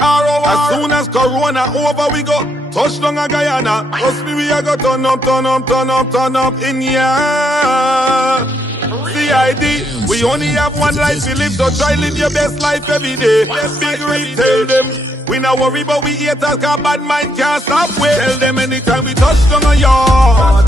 As soon as Corona over, we go touch down a Guyana. Trust me, we a go turn up, turn up, turn up, turn up in ya. CID, we only have one life to live, so try live your best life every day. Big tell them. We not worry about we haters, cause bad mind can't stop we. Tell them anytime we touch down a yard.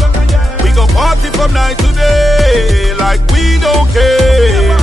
We go party from night to day, like we don't care.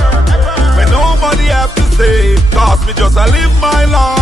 When nobody have to say, cause me just a live my life.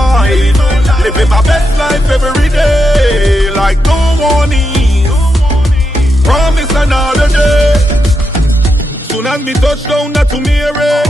Living my best life every day, like no is. Promise another day. Soon as me touch down, not to Mary.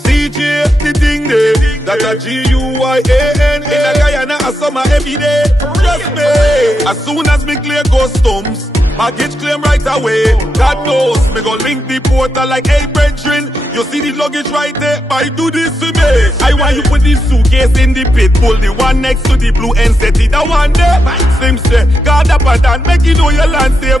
CJ, the thing there. That a G-U-Y-A-N. In a Guyana, a summer every day. Trust me. As soon as me clear customs, package claim right away. God knows, me go link the portal like, hey, brethren. You see the luggage right there? I do this to me. I want you put this suitcase in the pit. Pull the one next to the blue and set it. That one there. Slim say, God up and down. Make you know your land safe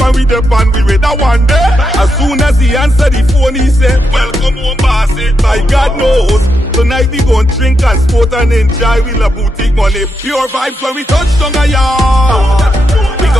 and we the pan we with that one there. As soon as he answer the phone, he said, Welcome home, bossy. My God knows. Tonight we gon' drink and sport and enjoy with a boutique money. Pure vibes when we touch down a yard.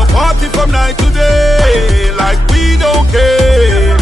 Go party from night to day, like we don't care.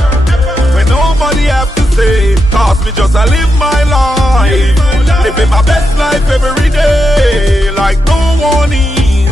When nobody have to say, cause me just a live my life. Living my best life every day, like no one is.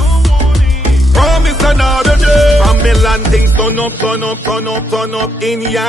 Promise another day. From Milan things turn up, turn up, turn up, turn up in ya.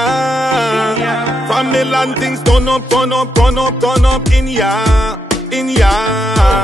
Milan things turn up, turn up, turn up, turn up in ya. In ya.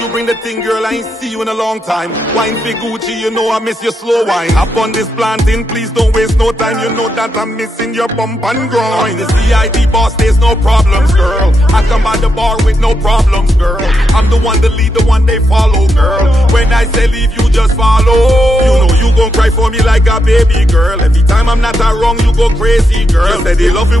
When I call you, bring the thing, girl. I ain't see you in a long time. Wine for Gucci, you know I miss your slow wine. Up on this planting, please don't waste no time. You know that I'm missing your bump and grind. The CID boss, there's no problems, girl. I come by the bar with no problems, girl. I'm the one to lead, the one they follow, girl. When I say leave, you just follow. You know you gon' cry for me like a baby, girl. Every time I'm not that wrong, you go crazy, girl. You say they love it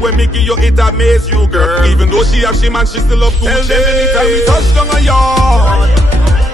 when me give you it amaze you, girl. Even though she have shame and she still love Gucci. Anytime we touch down a yard,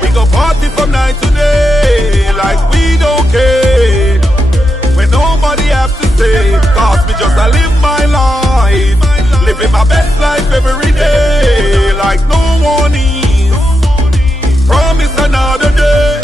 we go party from night to day, like we don't care. When nobody have to say, cause me just a live my life, living my best life every day, like no one is. Promise another day.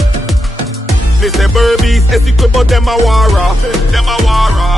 Me say Berbice, Esique, but them a wara, them a wara.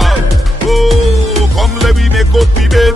Oh, come let me make up with it,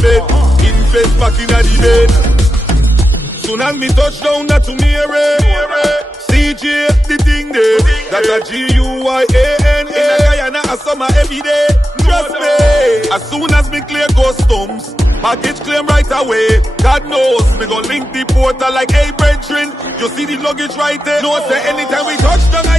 invest in bed, back in the bed. Soon as me touch down, that to me, eh, eh. CJ, the thing eh. there. That a G-U-Y-A-N. In a Guyana, a summer every day. Trust me. As soon as me clear customs, package claim right away. God knows, me gon' link the portal like, hey, brethren. You see the luggage right there? No, say anytime we touch down a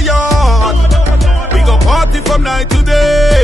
yard. We go party from night to day,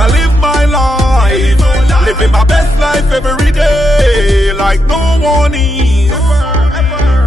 a live my life. Living my best life every day, like no one is.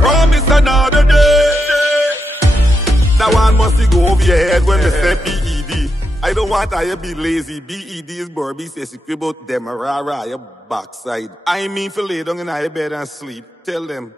Promise another day. That one must go over your head when they say BED. I don't want I be lazy. BED is Berbice about demerara, your backside. I mean for lay down in your bed and sleep. Tell them.